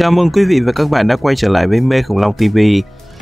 Chào mừng quý vị và các bạn đã quay trở lại với Mê Khủng Long TV.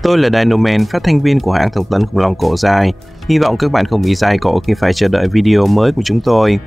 Tôi là Dinoman, phát thanh viên của hãng thông tấn khủng long cổ dài. Hy vọng các bạn không bị dài cổ khi phải chờ đợi video mới của chúng tôi.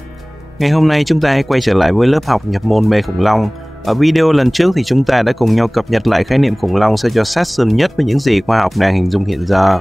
Ngày hôm nay chúng ta hãy quay trở lại với lớp học nhập môn Mê Khủng Long. Ở video lần trước thì chúng ta đã cùng nhau cập nhật lại khái niệm khủng long sao cho sát sườn nhất với những gì khoa học đang hình dung hiện giờ.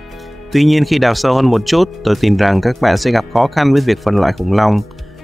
Tuy nhiên khi đào sâu hơn một chút, tôi tin rằng các bạn sẽ gặp khó khăn với việc phân loại khủng long.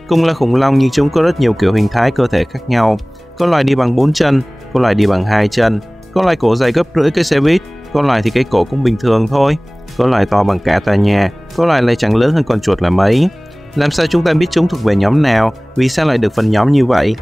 Cùng là khủng long nhưng chúng có rất nhiều kiểu hình thái cơ thể khác nhau. Có loài đi bằng bốn chân, có loài đi bằng hai chân, có loài cổ dài gấp rưỡi cái xe buýt, có loài thì cái cổ cũng bình thường thôi, có loài to bằng cả tòa nhà, có loài lại chẳng lớn hơn con chuột là mấy. Làm sao chúng ta biết chúng thuộc về nhóm nào, vì sao lại được phân nhóm như vậy?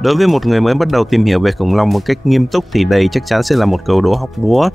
Đối với một người mới bắt đầu tìm hiểu về khủng long một cách nghiêm túc thì đây chắc chắn sẽ là một câu đố học búa.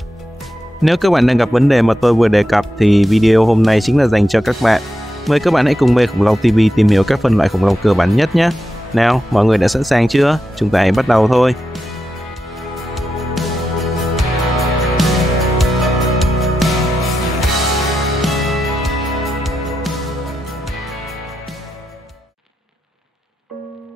Nếu các bạn đang gặp vấn đề mà tôi vừa đề cập thì video hôm nay chính là dành cho các bạn. Mời các bạn hãy cùng Mê Khủng Long TV tìm hiểu các phân loại khủng long cơ bản nhất nhé. Nào, mọi người đã sẵn sàng chưa? Chúng ta hãy bắt đầu thôi.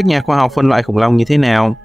Các nhà khoa học phân loại khủng long như thế nào?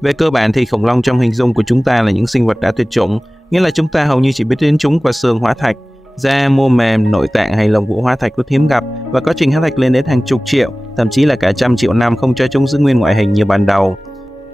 Về cơ bản thì khủng long trong hình dung của chúng ta là những sinh vật đã tuyệt chủng, nghĩa là chúng ta hầu như chỉ biết đến chúng qua xương hóa thạch, da, mô mềm, nội tạng hay lồng vũ hóa thạch rất hiếm gặp và quá trình hóa thạch lên đến hàng chục triệu, thậm chí là cả trăm triệu năm không cho chúng giữ nguyên ngoại hình như ban đầu.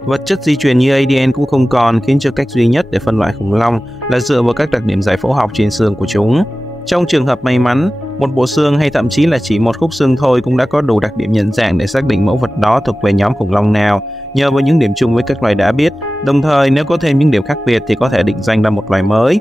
Vật chất di truyền như ADN cũng không còn khiến cho cách duy nhất để phân loại khủng long là dựa vào các đặc điểm giải phẫu học trên xương của chúng. Trong trường hợp may mắn, một bộ xương hay thậm chí là chỉ một khúc xương thôi cũng đã có đủ đặc điểm nhận dạng để xác định mẫu vật đó thuộc về nhóm khủng long nào, nhờ vào những điểm chung với các loài đã biết. Đồng thời, nếu có thêm những điểm khác biệt thì có thể định danh ra một loài mới.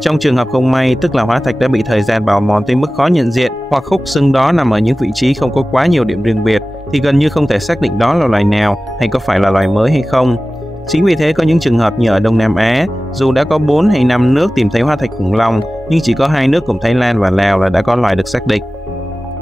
Trong trường hợp không may, tức là hóa thạch đã bị thời gian bào mòn tới mức khó nhận diện, hoặc khúc xương đó nằm ở những vị trí không có quá nhiều điểm riêng biệt, thì gần như không thể xác định đó là loài nào hay có phải là loài mới hay không. Chính vì thế có những trường hợp như ở Đông Nam Á, dù đã có 4 hay 5 nước tìm thấy hoa thạch khủng long, nhưng chỉ có hai nước cùng Thái Lan và Lào là đã có loài được xác định.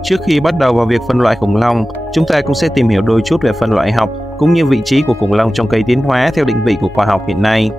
Trước khi bắt đầu vào việc phân loại khủng long, chúng ta cũng sẽ tìm hiểu đôi chút về phân loại học cũng như vị trí của khủng long trong cây tiến hóa theo định vị của khoa học hiện nay.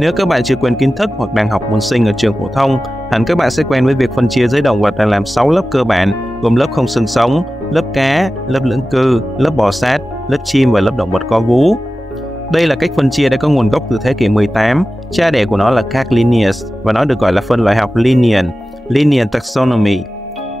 Nếu các bạn chưa quen kiến thức hoặc đang học môn sinh ở trường phổ thông, hẳn các bạn sẽ quen với việc phân chia giới động vật ra làm 6 lớp cơ bản, gồm lớp không xương sống, lớp cá, lớp lưỡng cư, lớp bò sát, lớp chim và lớp động vật có vú. Đây là cách phân chia đã có nguồn gốc từ thế kỷ 18, cha đẻ của nó là Caglinius và nó được gọi là phân loại học Linnean, Linnean Taxonomy.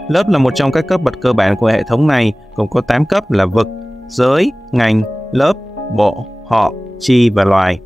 Lớp là một trong các cấp bậc cơ bản của hệ thống này, gồm có 8 cấp là vực, giới, ngành, lớp, bộ, họ, chi và loài.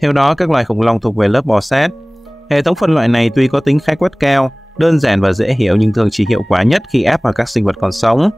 Theo đó, các loài khủng long thuộc về lớp bò sát. Hệ thống phân loại này tuy có tính khái quát cao, đơn giản và dễ hiểu nhưng thường chỉ hiệu quả nhất khi áp vào các sinh vật còn sống.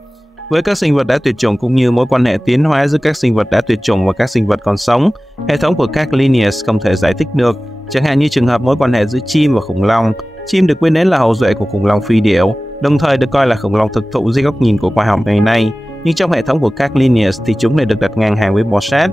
Với các sinh vật đã tuyệt chủng cũng như mối quan hệ tiến hóa giữa các sinh vật đã tuyệt chủng và các sinh vật còn sống, hệ thống của các lineage không thể giải thích được. Chẳng hạn như trường hợp mối quan hệ giữa chim và khủng long, chim được biết đến là hậu duệ của khủng long phi điểu, đồng thời được coi là khủng long thực thụ dưới góc nhìn của khoa học ngày nay. Nhưng trong hệ thống của các lineage thì chúng lại được đặt ngang hàng với bò sát.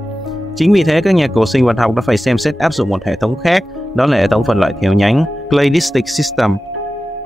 Chính vì thế các nhà cổ sinh vật học đã phải xem xét áp dụng một hệ thống khác, đó là hệ thống phân loại theo nhánh, cladistic system,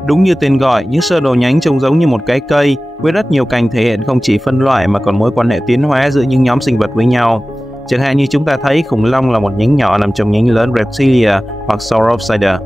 Đúng như tên gọi, những sơ đồ nhánh trông giống như một cái cây với rất nhiều cành thể hiện không chỉ phân loại mà còn mối quan hệ tiến hóa giữa những nhóm sinh vật với nhau. Chẳng hạn như chúng ta thấy khủng long là một nhánh nhỏ nằm trong nhánh lớn Reptilia hoặc Sauropsida.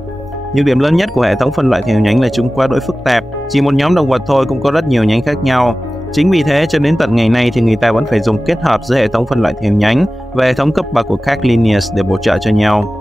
Nhược điểm lớn nhất của hệ thống phân loại theo nhánh là chúng quá đỗi phức tạp, chỉ một nhóm động vật thôi cũng có rất nhiều nhánh khác nhau. Chính vì thế cho đến tận ngày nay thì người ta vẫn phải dùng kết hợp giữa hệ thống phân loại theo nhánh và hệ thống cấp bậc của các lineage để bổ trợ cho nhau.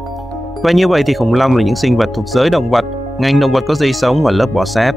Và như vậy thì khủng long là những sinh vật thuộc giới động vật ngành động vật có dây sống và lớp bò sát.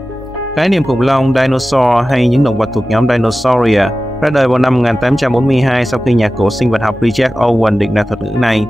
Khái niệm khủng long dinosaur hay những động vật thuộc nhóm Dinosauria ra đời vào năm 1842 sau khi nhà cổ sinh vật học Richard Owen định ra thuật ngữ này.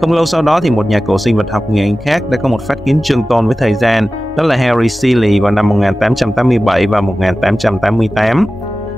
Không lâu sau đó thì một nhà cổ sinh vật học người Anh khác đã có một phát kiến trường tồn với thời gian, đó là Harry Seeley vào năm 1887 và 1888.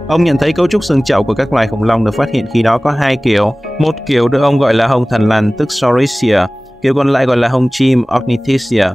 Ông nhận thấy cấu trúc xương chậu của các loài khủng long được phát hiện khi đó có hai kiểu. Một kiểu được ông gọi là hồng thần lằn tức Saurischia, kiểu còn lại gọi là hồng chim Ornithischia.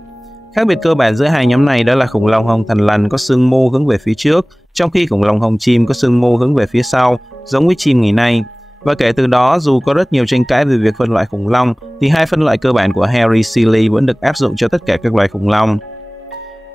Khác biệt cơ bản giữa hai nhóm này đó là khủng long hồng thần lằn có xương mô hướng về phía trước, trong khi khủng long hồng chim có xương mô hướng về phía sau, giống với chim ngày nay. Và kể từ đó, dù có rất nhiều tranh cãi về việc phân loại khủng long, thì hai phân loại cơ bản của Harry Seeley vẫn được áp dụng cho tất cả các loài khủng long.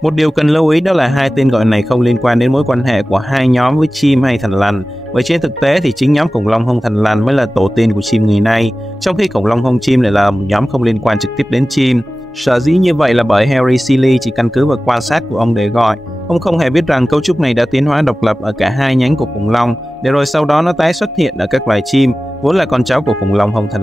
Một điều cần lưu ý đó là hai tên gọi này không liên quan đến mối quan hệ của hai nhóm với chim hay thần lằn. Bởi trên thực tế thì chính nhóm khủng long hông thần lằn mới là tổ tiên của chim ngày nay, trong khi khủng long hông chim lại là một nhóm không liên quan trực tiếp đến chim. Sở dĩ như vậy là bởi Harry Seeley chỉ căn cứ vào quan sát của ông để gọi. Ông không hề biết rằng cấu trúc này đã tiến hóa độc lập ở cả hai nhánh của khủng long, để rồi sau đó nó tái xuất hiện ở các loài chim, vốn là con cháu của khủng long hồng thần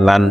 lằn.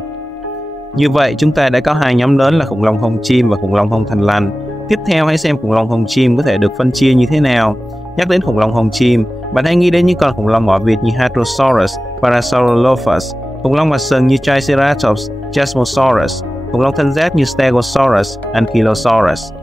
Như vậy, chúng ta đã có hai nhóm lớn là khủng long hồng chim và khủng long hồng thần lằn. Tiếp theo hãy xem khủng long hồng chim có thể được phân chia như thế nào. Nhắc đến khủng long hồng chim, bạn hãy nghĩ đến những con khủng long mỏ Việt như Hadrosaurus, Parasaurolophus, khủng long mặt sừng như Triceratops, Chasmosaurus, khủng long thân giáp như Stegosaurus, Ankylosaurus.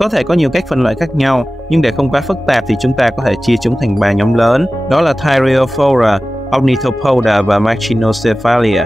Có thể có nhiều cách phân loại khác nhau, nhưng để không quá phức tạp thì chúng ta có thể chia chúng thành ba nhóm lớn, đó là Thyreophora, Ornithopoda và Machinocephalia.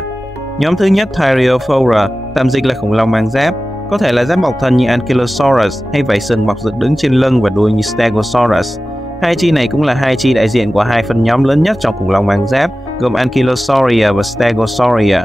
Nhóm thứ nhất Thyreophora, tạm dịch là khủng long mang giáp, có thể là giáp mọc thân như Ankylosaurus hay vảy sừng mọc dựng đứng trên lưng và đuôi như Stegosaurus. Hai chi này cũng là hai chi đại diện của hai phân nhóm lớn nhất trong khủng long mang giáp, gồm Ankylosauria và Stegosauria.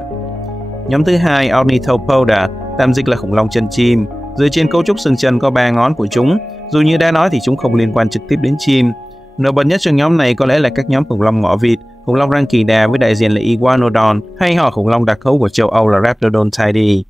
Nhóm thứ hai Ornithopoda, tạm dịch là khủng long chân chim. Dựa trên cấu trúc xương chân có ba ngón của chúng, dù như đã nói thì chúng không liên quan trực tiếp đến chim. Nổi bật nhất trong nhóm này có lẽ là các nhóm khủng long ngọ vịt, khủng long răng kỳ đà với đại diện là Iguanodon hay họ khủng long đặc hữu của châu Âu là Raptodon tidy.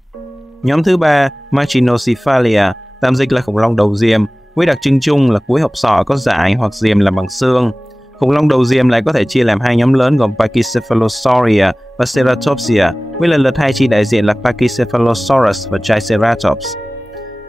Nhóm thứ ba, Machinocephalia, tạm dịch là khủng long đầu diềm, với đặc trưng chung là cuối hộp sọ có dải hoặc diềm làm bằng xương. Khủng long đầu diềm lại có thể chia làm hai nhóm lớn gồm Pachycephalosauria và Ceratopsia, với lần lượt hai chi đại diện là Pachycephalosaurus và Triceratops.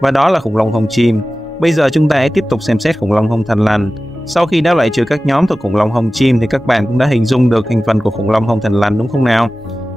Và đó là khủng long hông chim. Bây giờ chúng ta hãy tiếp tục xem xét khủng long hông thần lằn. Sau khi đã loại trừ các nhóm thuộc khủng long hông chim thì các bạn cũng đã hình dung được thành phần của khủng long hông thần lằn đúng không nào?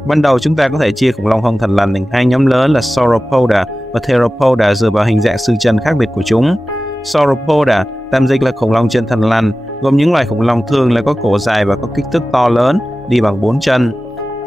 Ban đầu chúng ta có thể chia khủng long hông thần lằn thành hai nhóm lớn là Sauropoda và Theropoda dựa vào hình dạng xương chân khác biệt của chúng. Sauropoda, tạm dịch là khủng long chân thần lằn, gồm những loài khủng long thường là có cổ dài và có kích thước to lớn, đi bằng bốn chân.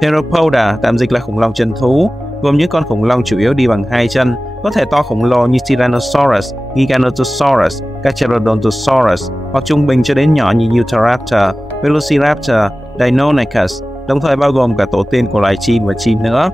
Theropoda, tạm dịch là khủng long chân thú, gồm những con khủng long chủ yếu đi bằng hai chân, có thể to khổng lồ như Tyrannosaurus, Giganotosaurus, Carcharodontosaurus, hoặc trung bình cho đến nhỏ như Utahraptor, Velociraptor, Deinonychus, đồng thời bao gồm cả tổ tiên của loài chim và chim nữa.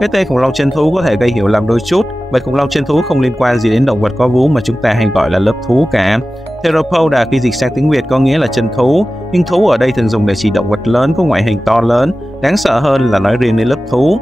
Cái tên khủng long chân thú có thể gây hiểu lầm đôi chút, bởi khủng long chân thú không liên quan gì đến động vật có vú mà chúng ta hay gọi là lớp thú cả. Theropoda khi dịch sang tiếng Việt có nghĩa là chân thú, nhưng thú ở đây thường dùng để chỉ động vật lớn có ngoại hình to lớn, đáng sợ hơn là nói riêng đến lớp thú.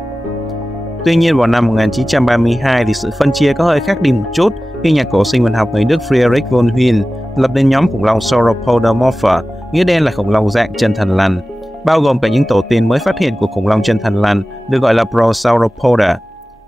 Tuy nhiên vào năm 1932 thì sự phân chia có hơi khác đi một chút. Khi nhà cổ sinh vật học người Đức Friedrich von Huene lập nên nhóm khủng long Sauropodomorpha, nghĩa đen là khủng long dạng chân thần lằn, bao gồm cả những tổ tiên mới phát hiện của khủng long chân thần lằn được gọi là Prosauropoda.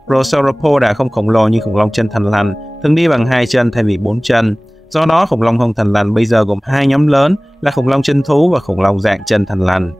Prosauropoda không khổng lồ như khủng long chân thần lằn, thường đi bằng hai chân thay vì bốn chân. Do đó, khủng long không thần lằn bây giờ gồm hai nhóm lớn là khủng long chân thú và khủng long dạng chân thần lằn.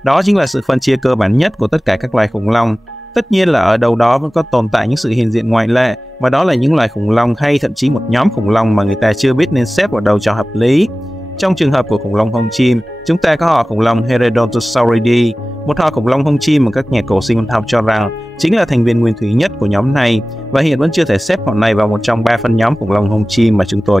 Đó chính là sự phân chia cơ bản nhất của tất cả các loài khủng long. Tất nhiên là ở đâu đó vẫn có tồn tại những sự hiện diện ngoại lệ, và đó là những loài khủng long hay thậm chí một nhóm khủng long mà người ta chưa biết nên xếp vào đâu cho hợp lý. Trong trường hợp của khủng long hông chim, chúng ta có họ khủng long Herodontosauridae, một họ khủng long hông chim mà các nhà cổ sinh học cho rằng chính là thành viên nguyên thủy nhất của nhóm này và hiện vẫn chưa thể xếp họ này vào một trong ba phân nhóm khủng long hông chim mà chúng tôi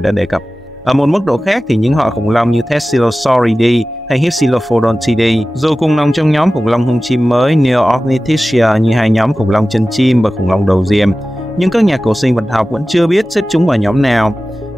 đã đề cập. Ở một mức độ khác thì những họ khủng long như Tessilosauridae hay Hypsilophodontidae dù cùng nằm trong nhóm khủng long hung chim mới Neornithischia như hai nhóm khủng long chân chim và khủng long đầu diềm, nhưng các nhà cổ sinh vật học vẫn chưa biết xếp chúng vào nhóm nào.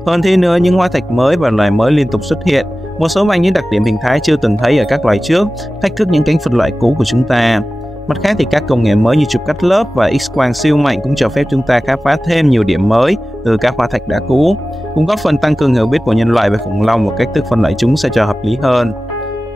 Hơn thế nữa, những hóa thạch mới và loài mới liên tục xuất hiện, một số mang những đặc điểm hình thái chưa từng thấy ở các loài trước, thách thức những cánh phân loại cũ của chúng ta. Mặt khác thì các công nghệ mới như chụp cắt lớp và X-quang siêu mạnh cũng cho phép chúng ta khám phá thêm nhiều điểm mới từ các hóa thạch đã cũ, cũng góp phần tăng cường hiểu biết của nhân loại về khủng long một cách thức phân loại chúng sẽ cho hợp lý hơn.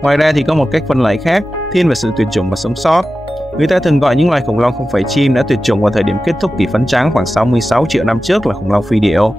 Ngoài ra thì có một cách phân loại khác, thiên về sự tuyệt chủng và sống sót. Người ta thường gọi những loài khủng long không phải chim đã tuyệt chủng vào thời điểm kết thúc kỷ phấn trắng khoảng 66 triệu năm trước là khủng long phi điểu.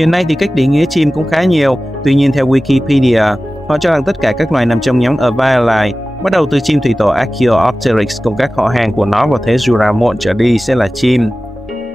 Hiện nay thì cách định nghĩa chim cũng khá nhiều, tuy nhiên theo Wikipedia, họ cho rằng tất cả các loài nằm trong nhóm Avialae, bắt đầu từ chim thủy tổ Archaeopteryx cùng các họ hàng của nó vào thế Jura muộn trở đi sẽ là chim.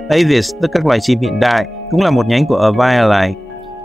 Avis, tức các loài chim hiện đại, cũng là một nhánh của Avialae.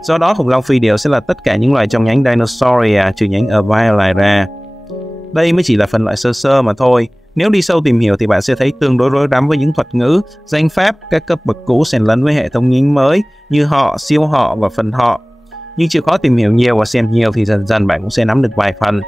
Do đó, khủng long phi điều sẽ là tất cả những loài trong nhánh Dinosauria trừ nhánh Avialae ra. Đây mới chỉ là phần loại sơ sơ mà thôi. Nếu đi sâu tìm hiểu thì bạn sẽ thấy tương đối rối rắm với những thuật ngữ, danh pháp, các cấp bậc cũ xen lẫn với hệ thống nhánh mới như họ, siêu họ và phần họ. Nhưng chịu khó tìm hiểu nhiều và xem nhiều thì dần dần bạn cũng sẽ nắm được vài phần.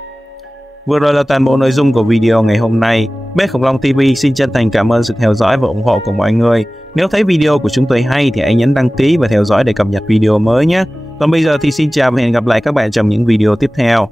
Vừa rồi là toàn bộ nội dung của video ngày hôm nay. Bé Khủng Long TV xin chân thành cảm ơn sự theo dõi và ủng hộ của mọi người. Nếu thấy video của chúng tôi hay thì hãy nhấn đăng ký và theo dõi để cập nhật video mới nhé. Còn bây giờ thì xin chào và hẹn gặp lại các bạn trong những video tiếp theo.